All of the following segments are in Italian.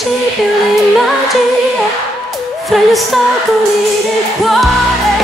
principio di magia fra gli ostacoli del cuore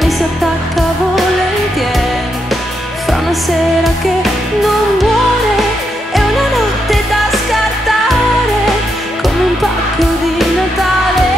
mi si attacca volentieri. Fra una sera che non muore e una notte da scartare come un pacco di Natale.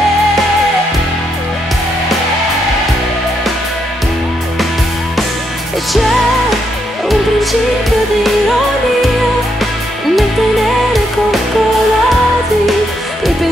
E c'è un principio di ironia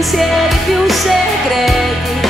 pensieri più segreti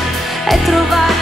e trovarli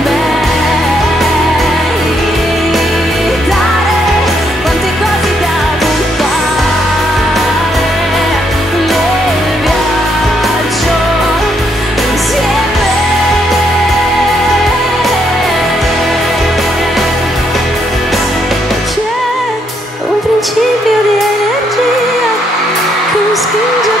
spinge a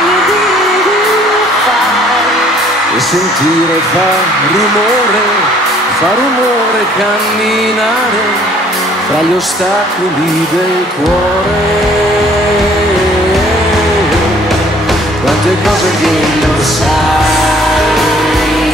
il mio dire sentire fa rumore, fa rumore camminare fra gli ostacoli del cuore. Quante cose che non sai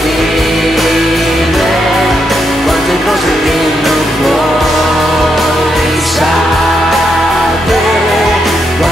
di me, quante cose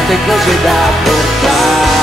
quante cose da portare.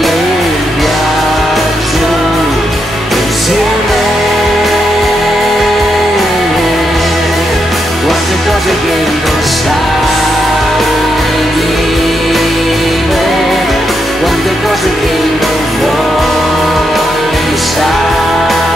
Nel viaggio insieme. Quante cose che non sai di me, quante cose che non vuoi sapere,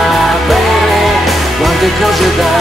quante cose da